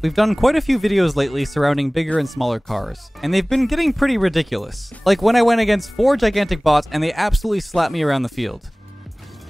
We've done quite a few videos lately surrounding bigger and smaller cars, and they've been getting pretty ridiculous. Like when I went against four gigantic bots and they absolutely slapped me around the field.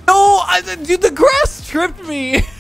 No, I, dude, the grass tripped me!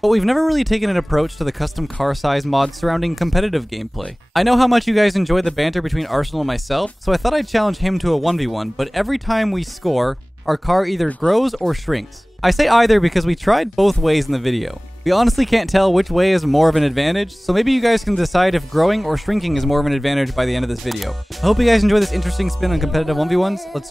But we've never really taken an approach to the custom car size mod surrounding competitive gameplay. I know how much you guys enjoy the banter between Arsenal and myself, so I thought I'd challenge him to a 1v1, but every time we score, our car either grows or shrinks. I say either because we tried both ways in the video. We honestly can't tell which way is more of an advantage, so maybe you guys can decide if growing or shrinking is more of an advantage by the end of this video. I hope you guys enjoy this interesting spin on competitive 1v1s. Let's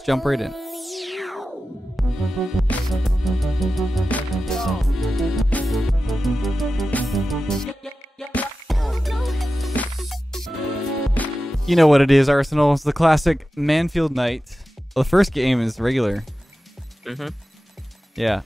jump right in. You know what it is, Arsenal. It's the classic Manfield night. Well, the first game is regular. Mm-hmm. Yeah.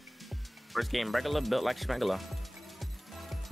First game, regular, built like Schmegula.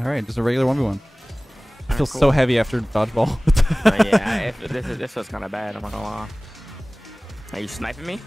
All right, just a regular 1v1. I feel Alright, so heavy after dodgeball. Uh, yeah, I- this is this was kind of bad. I'm not gonna lie. Are you sniping me?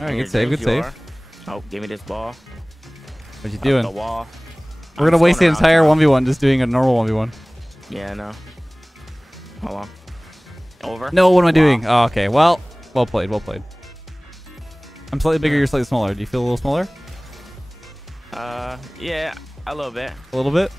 All right, good save, good, save. are. Oh, give me this ball. What you Up doing? The wall. We're I'm gonna waste the going entire town. 1v1 just doing a normal 1v1. Yeah, I know. Hold on. Over. No, what am I Wow. doing? Oh, okay. Well, well played, well played. I'm slightly bigger, you're slightly smaller. Do you feel a little smaller? Uh, yeah, a little bit. A little bit?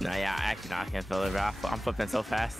No, yeah, actually, no, I can't feel it. Bro. I'm flipping so fast.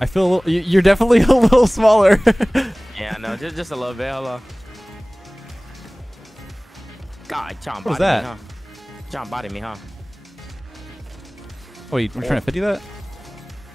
I feel a little. you- You're definitely a little smaller. Yeah, no, just just a little bit. Hold on. God, John What was body that? me, huh? John body me, huh? oh, you, we're trying to 50 that?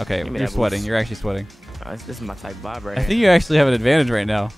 Okay, you're that sweating. boost. You're actually sweating. Uh, this, this is my type vibe right I here. think you actually have an advantage right now.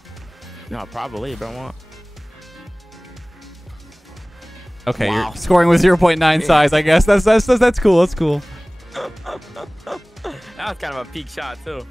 No, probably, bro. What? Okay, Wow. you're scoring with 0.9 size. I guess that's that's that's, that's cool. That's cool. That was kind of a peak shot too.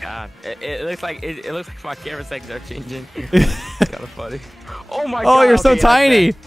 God, it, it looks like it, it looks like my camera settings are changing. it's kind of funny. Oh my god. Oh, you're so okay, that's tiny. bad.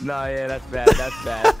No, yeah, that's bad. That's bad.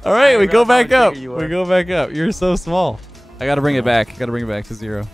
All right, we go back up. We go back up. You're so small. I gotta bring it back. Gotta bring it back to zero.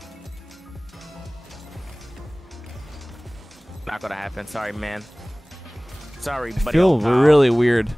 Not gonna happen. Sorry, man. Sorry, I feel pal. really weird.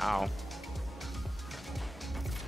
Ow.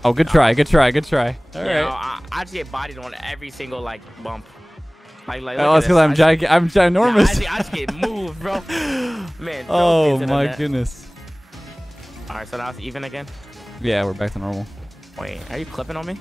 Oh, good try. Good try. Good try. All yeah, right. I, I just get bodied on every single like bump. Like, like. Oh, it's because. I'm I gig- I'm Yeah, I, ginormous. just, I just get moved, bro. Man. oh my that. goodness. All right, so now it's even again. Yeah, we're back to normal. Wait, are you clipping on me?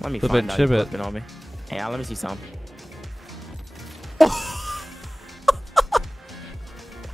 Let me Flip find it, out you chip it. clipping on me. Hey, let me see some.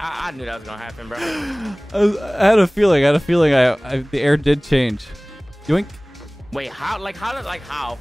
I, I knew that was gonna happen, bro. I, was- I had a feeling. I had a feeling. I, I the air did change. Yoink. Wait, how? Like how? Did, like how?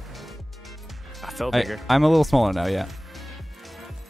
I feel bigger. I'm a little smaller now. Yeah.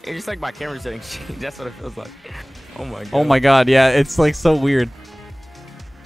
it's just like my camera settings changed. That's what it feels like. Oh my god. Oh my god. Yeah. It's like so weird.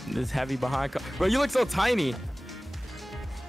This heavy behind. Co- bro, you look so tiny.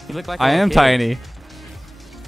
You look like I am kid. tiny.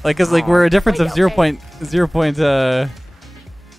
Like, cause like Aw. we're a difference of Wait, zero okay. point zero point uh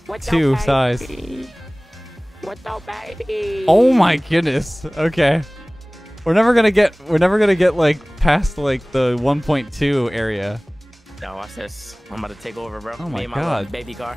What's two up, size. Baby? What's baby? Oh my goodness. Okay. We're never gonna get. We're never gonna get like past like the 1.2 area. No, watch this. I'm about to take over, bro. Oh my my God. baby car.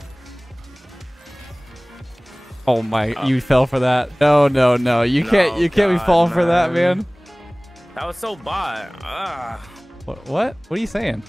Oh my! Uh, you fell for that. No, no, no. You can't. No, You can't be God, falling for that, man. man. That was so bad. Ugh. What? What? What are you saying?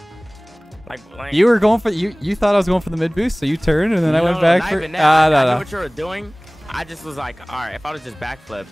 Like, like You were going for you. You thought I was going for the mid boost, so you turned, and then I went no, back for. even that. Ah, I, no, I knew no. what you were doing. I just was like, all right, if I was just backflipped,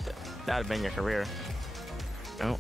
that would have been your career. No.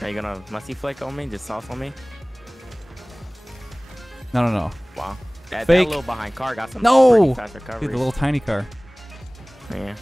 Are you gonna musty flick on me? Just sauce on me? No, no, no. Wow. That, Fake. that little behind car got some No! pretty fast recovery. Dude, the little tiny car. yeah.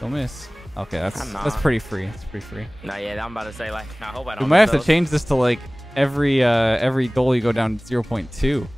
Don't miss. Okay, that's that's pretty free. That's pretty free. No, yeah, I'm about to say like, I hope I don't. We might have miss to change this to like every uh every goal you go down 0.2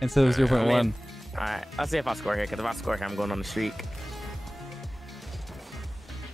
instead of Uh, I 0.1. mean- All right, I'll see if I score here. Cause if I score here, I'm going on the streak.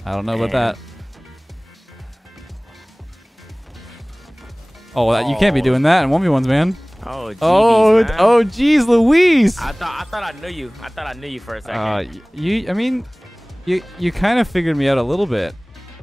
I don't know about that. Oh, that, you can't be Oh. doing that in 1v1s, man. Oh, GBs, Oh, man. oh, geez, Louise. I thought I thought I knew you. I thought I knew you for a second. Uh, you, I mean, you, you kind of figured me out a little bit.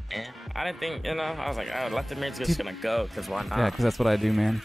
Yeah, I didn't think, you know, I was like, oh, Leth the man's just gonna go, cause why not? Yeah, because that's what I do, man.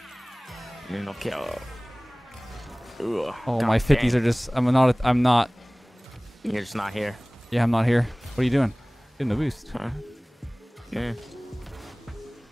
You know, kill. Ooh, Oh, my 50s dang. are just. I'm not. I'm not. You're just not here. Yeah, I'm not here. What are you doing? Getting the boost. Huh? Yeah.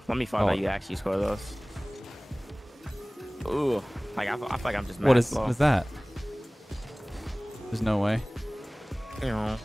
Let me find Oh. out you actually score those. Ooh, like I, feel- I feel like I'm just What is slow. what is that? There's no way. You know,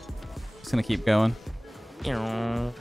Just gonna keep going. you know,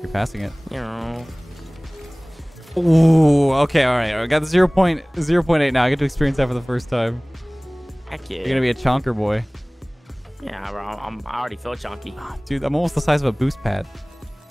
You're passing it. know. Ooh, okay, all right. I got the 0. Point, 0.8 now. I get to experience that for the first time. Heck yeah. You're gonna be a chonker boy. Yeah, bro. I'm, I already feel chunky. Dude, I'm almost the size of a boost pad.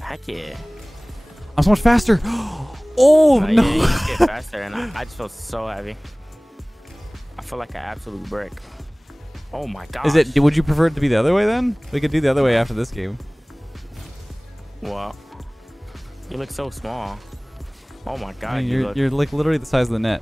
Heck yeah. I'm so much faster. oh, Oh, no. yeah, you just get faster, and I, I just feel so heavy. I feel like an absolute brick. Oh my god. Is it? Would you prefer it to be the other way then? We could do the other way after this game. Well, you look so small. Oh my god, I mean, you you're look you're like literally the size of the net.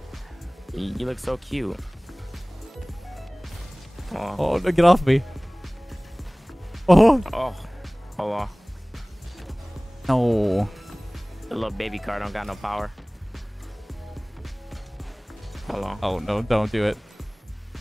you you look so cute. Oh, Oh, no, get off me. Oh oh, oh hold on. no. The little baby car don't got no power. Hold on. Oh no! Don't do it,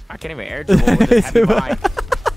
I can't even air dribble with this heavy behind.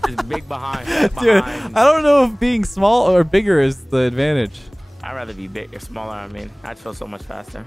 This big behind. dude. behind. I don't know if being small or bigger is the advantage. I'd rather be big or smaller. I mean, I'd feel so much faster.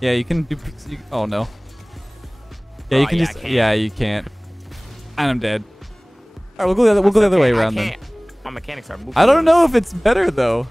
Yeah, you can do. You, oh no. Yeah, you Oh, can yeah, just. Yeah, you can't. And I'm dead. Right, we'll go the other. We'll go the other way around then. My mechanics are. I don't know if it's better though.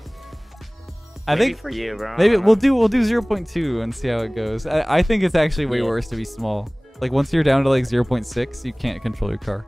I Maybe think for you, bro. Maybe we'll do we'll do 0.2 and see how it goes. I, I think it's actually way Yeah. worse to be small. Like once you're down to like 0.6, you can't control your car.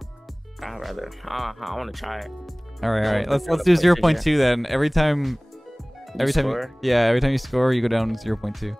I'd rather. Uh, I want to try it. All right, all Oh. Let's let's do the PlayStation. 0.2 then. Every time You every time score? yeah, every time you score, you go down 0.2.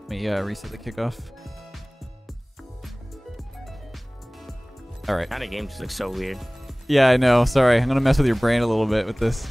Let me uh, reset the kickoff. All right. Kind of game just looks so weird. Yeah, I know. Sorry. I'm going to mess with your brain a little bit with this.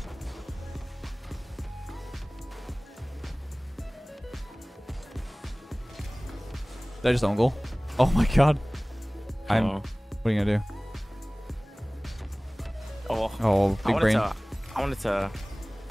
Did I just goal? Oh my god. I'm Oh. what are you going to do? Oh. Oh, big wanted brain. to. I wanted to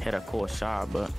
hit a cool shot, but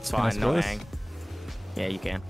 it's Can I fine. No hang. Yeah, you can.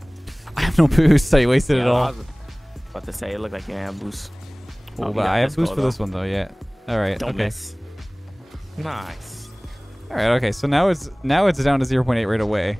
I have no boost. So I wasted Yeah, it I all. was about to say it looked like you have boost. Oh, Oh, but got I have boost for though. this one though. Yeah. All right. Don't okay. miss. Nice. All right. Okay. So now it's now it's down to 0.8 right away,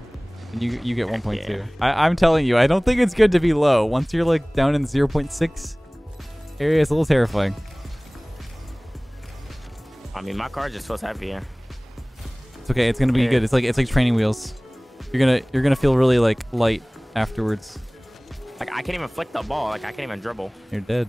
and you you get 1.2. yeah. I, I'm telling you, I don't think it's good to be low. Once you're like down in 0.6 area, it's a little terrifying. I mean, my car just feels heavier. It's okay. It's gonna be Yeah. good. It's like it's like training wheels. You're gonna you're gonna feel really like light afterwards. Like I can't even flick the ball. Like I can't even dribble. You're dead.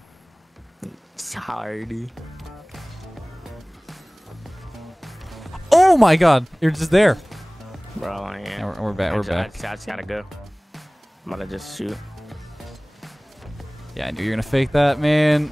Sorry. Oh my god! You're just there. Bro, I am. Yeah, we're, we're back. I We're just, I back. just, I just gotta go. I'm gonna just shoot. Yeah, I knew you were gonna fake that, man.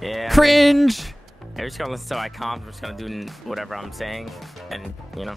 Yeah. Cringe. I'm just gonna listen to my comms. I'm just gonna do whatever I'm saying, and you know.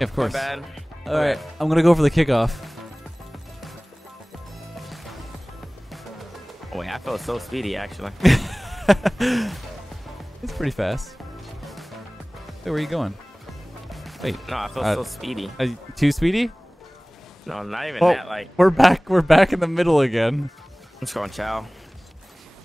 Of course. My bad. All right, I'm gonna go for the kickoff. Wait, I feel so speedy actually. It's pretty fast. Hey, where are you going? Wait, No, I feel Uh, so speedy. too speedy? No, not even Oh, that. Like, we're back. We're back in the middle again. I'm just going chow.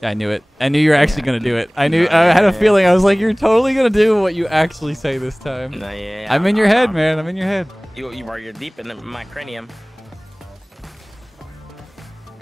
Yeah, I knew it. I knew you were actually Yeah. gonna do it. I knew. No, I had a yeah. feeling. I was like, you're totally gonna do what you actually say this time. No, yeah. I'm in your head, man. I'm in your head. You, you are you're deep in the, my cranium.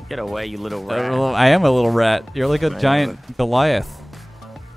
Get away, you little rat. I am a little rat. You're like a giant Goliath.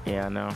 Yeah, I know.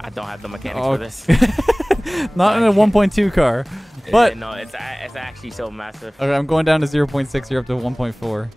I don't have the mechanics Oh, for this. Not in a 1.2 car. But no, it's it's actually so massive. okay, I'm going down to 0.6. You're up to 1.4.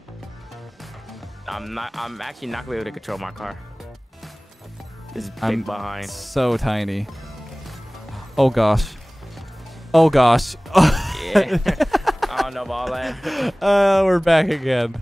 I'm not. I'm actually not gonna be able to control my car. It's big I'm behind. so tiny. Oh gosh. Oh gosh. Yeah. I don't know about all that. uh, we're back again.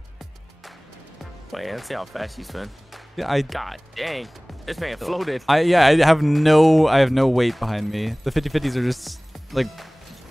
Let's see how fast you spin. Yeah, I, God dang, this man floated. I, yeah, I have no, I have no weight behind me. The 50-50s are just like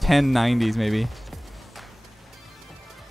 1090s maybe.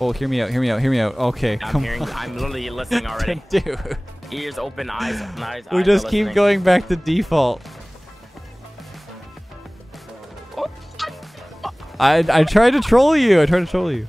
Oh, hear me out, hear me out, hear me out. Okay, I'm come hearing. on. I'm literally listening already. Dude, Ears open, eyes, eyes. we eyes just keep listening. going back to default. Oh. I, I tried to troll you. I tried to troll you.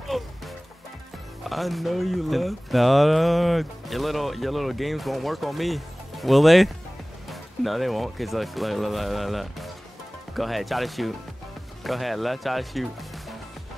I know you No, no, no. Your little your little games won't work on me. Will they? No, they won't. Cause look, look, look, look, look, look. Go ahead, try to shoot. Go ahead, let's try to shoot.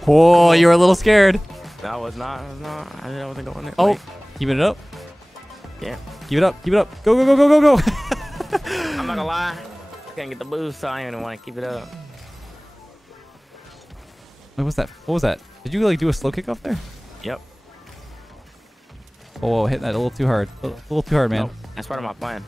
Whoa, you were a little scared. No, I was not. I was not. I didn't wasn't going there. Oh, Wait, keeping it up. yeah. Keep it up. Keep it up. Go, go, go, go, go, go. I'm not gonna lie. I can't get the boost, so I don't even want to keep it up. what was that? What was that? Did you like do a slow kick off there? Yep. Oh, whoa, hitting that a little too hard. A little, too hard, man. Nope. That's part of my plan.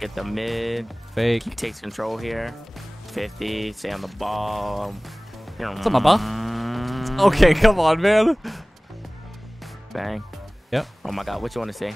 Get the mid. Fake. He takes control here. 50. Stay on the ball. What's up, my ball? Okay, come on, man. Bang. Yep. Oh my god, what you want to say?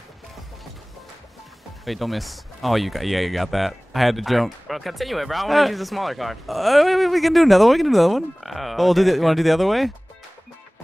Wait, don't miss. Oh, you got yeah, you got that. I had to jump. Bro, continue it, bro. I want to Uh, use a smaller card. Uh, wait, we can do another one. We can do another one. Oh, Oh, we'll do okay, you want to do the other way?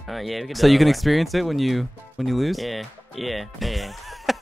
Uh, yeah, we can So you can way. experience it when you when you lose. Yeah, yeah, yeah.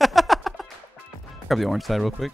Grab the orange side real quick.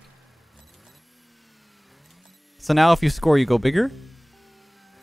So now if you score, you go bigger.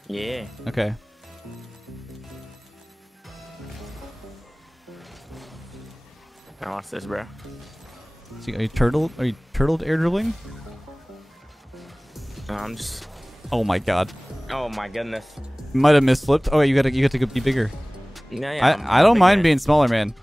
yeah. Okay. I watch this, bro. So are you turtle? Are you turtled air dribbling? No, I'm just. Oh my god. Oh my goodness. Might have misflipped. Oh, you gotta you got to go be bigger. Yeah. I'm- I I don't mind man. being smaller, man.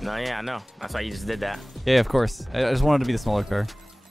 No, yeah, I know. That's why you just did that. Yeah, of course. I, I just wanted to be the smaller car.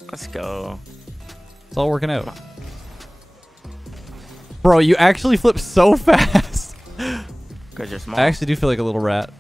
Let's go. It's all working out. Bro, you actually flip so fast. Cause you're small. I actually do feel like a little rat.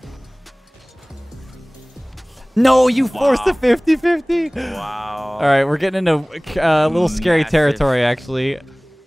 No, you forced the Wow. 50-50. Wow. All right, we're getting into uh, a little scary Massive. territory, actually,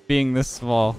being this small.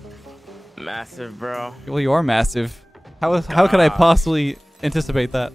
Massive, bro. Well, you are massive. How how could I possibly anticipate that?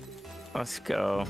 Let's go.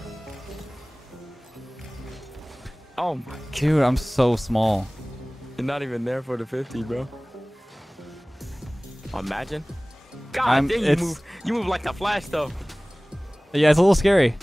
Oh my. Dude, I'm so small. You're not even there for the 50, bro. Imagine. God I'm- dang, you move. You move like a flash, though. Yeah, it's a little scary.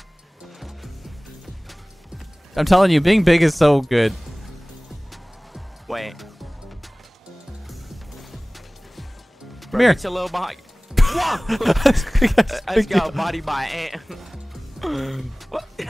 I'm telling you, being big is so good. Wait. Come Bro, here. Get your little behind. Whoa! I just got bodied by an ant. What?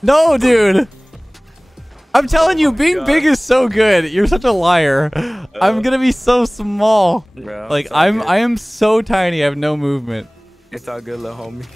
No, dude. I'm telling you, oh being God. big is so good. You're such a liar. I'm oh. gonna be so small. Bro, Like I'm, good. I am so tiny. I have no movement. It's all good, little homie.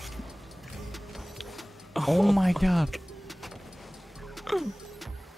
Oh my god.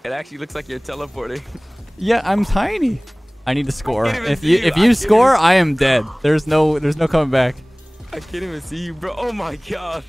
It actually looks like you're teleporting. Yeah, I'm tiny. I need to score. If you you. if you can't score, I am dead. There's no there's no coming back. I can't even see you, bro. Oh my god.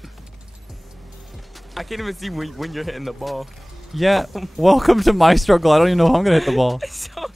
I can't even see when, when you're hitting the ball. Yeah. Welcome to my struggle. I don't even know how I'm gonna hit the ball. So.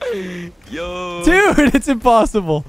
Yo. Dude, it's impossible.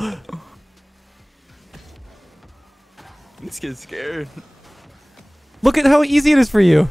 Let's get scared. Look at how easy it is for you.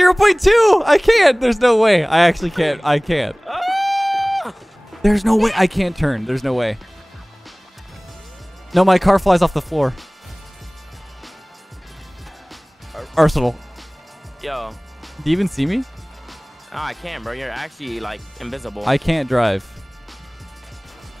0.2. I can't. There's no way. I actually can't. I can't. Ah! There's no way. I can't turn. There's no way. No, my car flies off the floor. Arsenal. Yo. Do you even see me? Oh, I can't, bro. You're actually like invisible. I can't drive.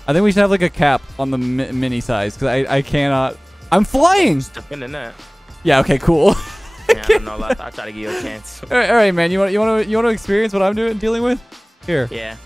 I think we should have like a cap on the mi- mini size because I, I cannot. I'm flying. Just defending that. Yeah. Okay. Cool. I don't know. I try to give you a chance. all, right, all right, man. You want you want to you want to experience what I'm doing dealing with? Here. Yeah.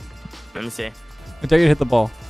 Let me see. I dare you to hit the ball.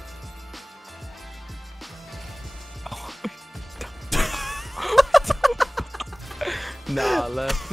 Nah, Leth.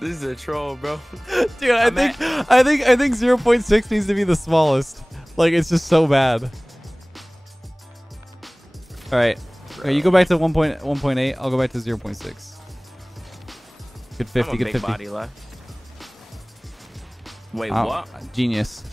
this is a troll, bro. Dude, I I'm think I think I think 0.6 needs to be the smallest. Like it's just so bad. All right. Okay, you go back to 1.1.8. I'll go back to 0.6. Good 50. Good 50. body left. Wait, Oh, what? Genius.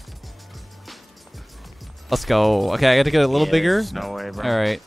Let's go. Okay, I got to get a little Yeah, bigger. No way, bro. All right.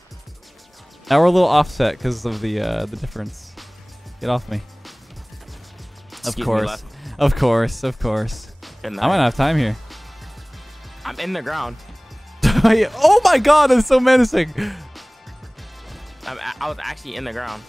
Now we're a little offset because of the uh, the difference. Get off me. Of Excuse me, course. left. Of course. Of course. I might not have time here. I'm in the ground. oh my god, that's so menacing. I'm, I was actually in the ground.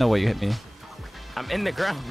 No way you hit me. I'm in the ground.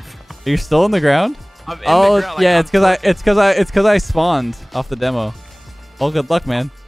You're still in the ground? I'm in oh, the ground. like, yeah, I'm it's because I it's because I it's because I spawned off the demo. Oh, good luck, man.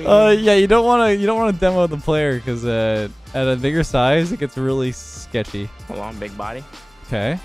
Uh, yeah, you don't want to you don't want to demo the player because uh, at a bigger size it gets really sketchy. Hold on, big body, Okay.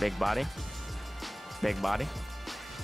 big body, big body,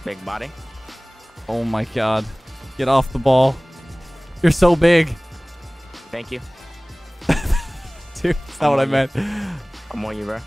big body. Oh my god. Get off the ball. You're so big. Thank you. Dude, that's not what I meant. I'm on you, bro.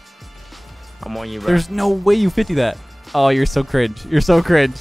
I'm on you, bro. There's no way you 50 that. Oh, you're so cringe. You're so cringe.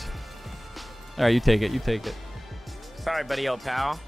All right, you take it. You take it. Sorry, buddy, old pal.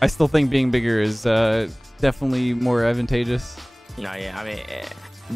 I still think being bigger is uh, definitely more advantageous. No, yeah, I mean, eh,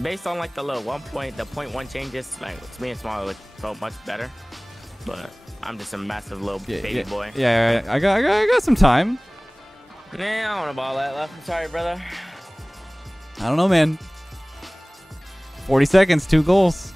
based on like the little one point, the point one changes, like being smaller like, felt much better. But I'm just a massive little Yeah, baby yeah, boy. Yeah, I got, I got, I got some time. Nah, I don't want to ball that left. I'm sorry, brother. I don't know, man. 40 seconds, two goals.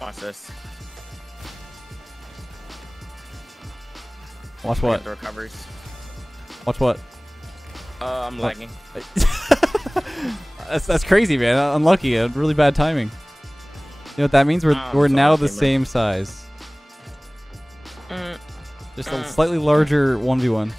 Watch this. Watch what? The recovers. Watch what? Uh, I'm lagging. That's that's crazy, man. Unlucky. Uh, really bad timing. You know what that means? We're Um, we're now the same size. Just a Mm. slightly larger one v one.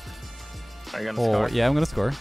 Are you gonna Oh score? yeah, I'm gonna score.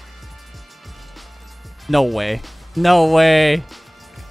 No way. No way.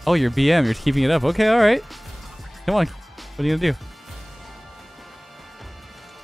Oh, you're BM. You're keeping it up. Okay, all right. Come on. What are you gonna do?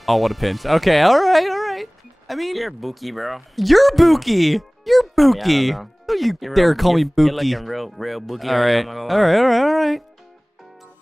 Oh, what a pinch. Okay, all right, all right. I mean, You're Buki, bro. you're Buki. You're I mean, I don't. Don't you You're dare real- call me you're- You're Buki. looking real, real Buki. All right, now, all I'm not gonna lie. right, all right, all right.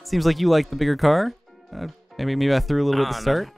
Seems like you like the bigger car. Uh, maybe maybe I threw a little bit at the I don't know.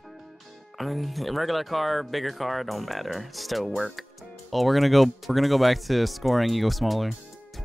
I mean, regular car, bigger car, don't matter. Still work. Oh, we're gonna go. We're gonna go back to scoring. You go smaller,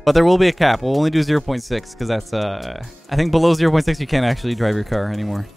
but there will be a cap. We'll only do 0.6 because that's. Uh, I think below 0.6 you can't actually drive your car anymore.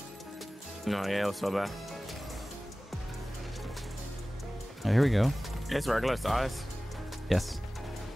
No, yeah, it was so bad. All right, here we go. It's regular size. Yes.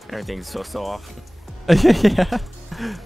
Everything's so so off. yeah.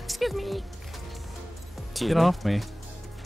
Excuse me. Excuse Get me. off me.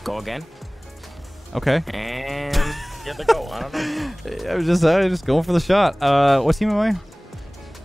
Go again. Okay. And get the goal. I don't know. I was just I was just going for the shot. Uh, what team am I? All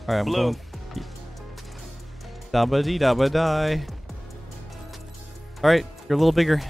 right, I'm Blue. going. Dabba dee dabba die. All right, you're a little bigger.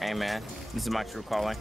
Hey man, this is my true calling.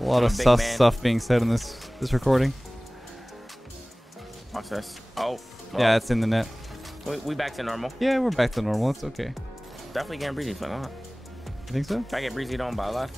A lot I'm of a sus man. stuff being said in this this recording. Watch this. Oh. Yeah, well, it's in the net. we, we back to normal. Yeah, we're back to normal. It's okay. Definitely getting breezy. But not. You think so? If I get breezy on by Leth,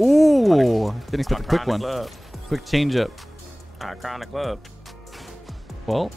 Ooh, didn't expect a quick one. Club. Quick change up. I cry in the club. Well,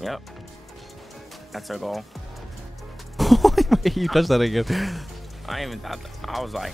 Yep. That's our goal. you touched that again. I even thought. that. I was like,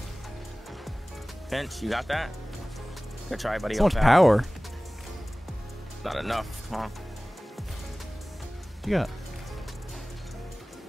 Finch, you got that? Good try, buddy. So much pal. power. Not enough, huh? What you got?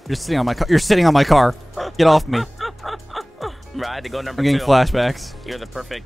You're sitting on my car. You're sitting on my car. Get off me. Had to go number I'm getting two. flashbacks. You're the perfect,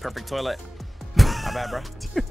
perfect toilet. Not bad, bro.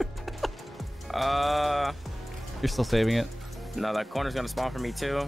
Uh, You're still saving it. no, that corner's gonna spawn for me too.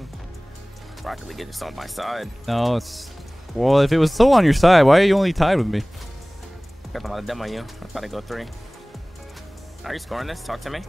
Rocket League is just on my side. No, it's. Well, if it was so on your side, why are you only tied with me? Got them out of demo you. I'm about to go three. Are you scoring this? Talk to me.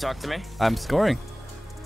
Talk to me. I'm scoring.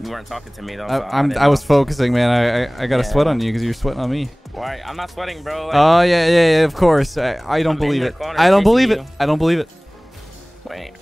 You weren't talking to me though. so I, I'm. didn't I was know. focusing, man. I. I, I got a sweat on you because you're sweating on me. Why? I'm not sweating, bro. Like, Oh yeah, yeah, yeah. Of course. I, I don't I'm believe it. I don't believe it. I don't believe it. wait.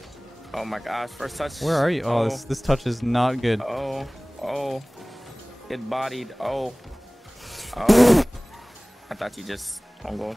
Oh my gosh! First touch. Where are you? Oh, this oh. this touch is not good. Oh, oh, get bodied. Oh, oh. I thought you just. Ow,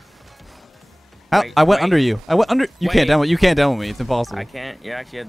I went wait. under you. I went under. You Wait. can't demo. You can't demo me. It's impossible. I can't. You're actually a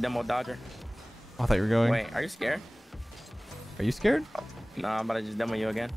demo dodger. I thought you were going. Wait, are you scared? Are you scared? No, I'm about to just demo you again.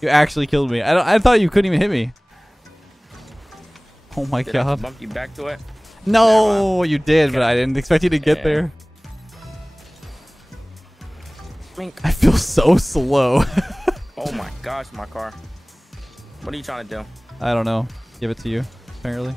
You actually killed me. I don't, I thought you couldn't even hit me. Oh my Did I god. bump you back to it? No, you did, but I didn't expect you to get Yeah. there. Mink. I feel so slow. Oh my gosh, my car. What are you trying to do? I don't know. Give it to you, apparently.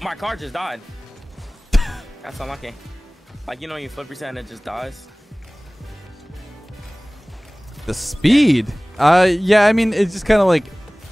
My car just died. That's unlucky. Like you know, you flip reset and it just dies. The speed. Uh, yeah. I mean, it just kind of like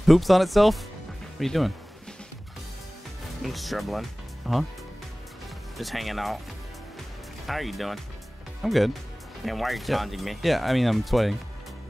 poops on itself. What are you doing? I'm just dribbling, Uh huh. just hanging out. How are you doing? I'm good. And why are you Yeah. challenging me? Yeah. I mean, I'm sweating.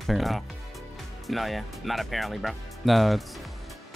apparently. Oh. No, yeah. Not apparently, bro. No, it's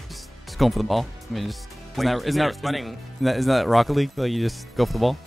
just, just going for the ball. I mean, just isn't Wait, that you isn't said that, you're isn't, sweating. that isn't that Rocket League? Like you just go for the ball.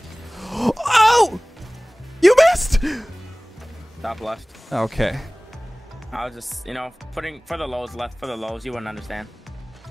Oh! You missed. Top left. Okay. I was just, you know, putting for the lows, left for the lows. You wouldn't understand.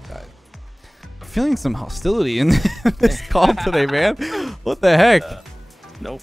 I'm feeling some hostility in this call today, man. What the heck? Nope.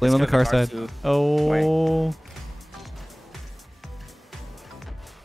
Blame on the Just car 'cause side. too- Oh.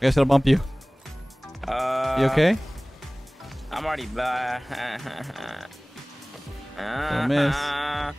I guess I'll bump you. Uh, You okay? I'm already back. Don't miss. Uh,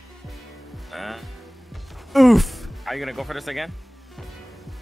Oof. are you gonna go for this again?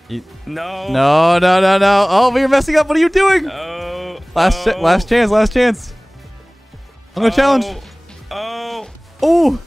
You- No. No, no, no, no. Oh, but you're messing up. What are you doing? Oh. Last, ch- oh, last chance. Last chance. I'm gonna challenge. Oh. Oh,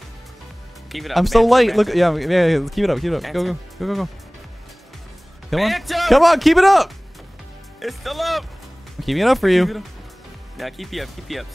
Keep it up. I'm so Banter, light. banter. Look, yeah, yeah, yeah. Keep it up. Keep it up. Go, go, go, go, go. Come on. Come on. Keep it up. It's still up. I'm keeping it up for Keep it you. Up. Yeah, keep you up. Keep you up.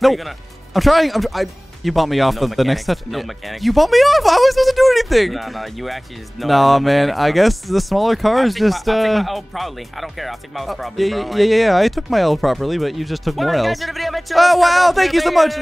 No, Are gonna, I'm trying. I'm. Tr- I. You bumped me off no the, the next mechanics, touch. No Yeah. mechanics. You bumped me off. I wasn't supposed to do anything. No, no, you actually just no. No, no man. I bro. guess the smaller I'll cars take my- just. I'll take uh, my L probably. I don't care. I'll take my L uh, probably. yeah, bro. yeah, yeah, yeah. I took my L properly, but you just took more Well, L's. guys, the video, make Oh wow! subscribe Thank you so much.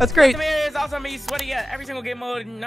That's great. The video is me sweaty at every single game mode. Nah.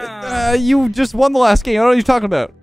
Uh, you just won the last game. I don't know what you're talking about.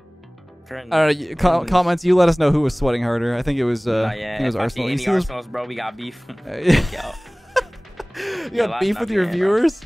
Currently. I. You, com- comments. You let us know who was sweating harder. I think it was. Uh, yeah. it was if I see Arsenal. Any see those- Arsenals, bro, we got beef. Yo. you got last beef with your had, bro. viewers?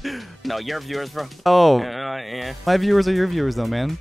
No, your viewers, bro. Oh, Uh, yeah. my viewers are your viewers, though, man.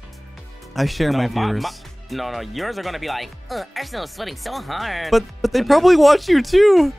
I share No, my my- viewers. my- no, no, yours are gonna be like, uh, Arsenal's sweating so hard. but but they then- probably watch you too.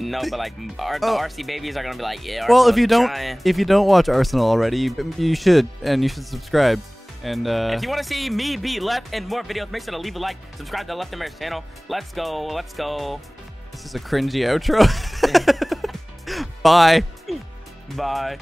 no, but like our, the Oh. RC babies are gonna be like, yeah. Well, if you don't trying. if you don't watch Arsenal already, you should and you should subscribe. And uh, If you want to see me be left and more videos, make sure to leave a like, subscribe to Left America's channel. Let's go, let's go. this is a cringy outro. Bye. Bye.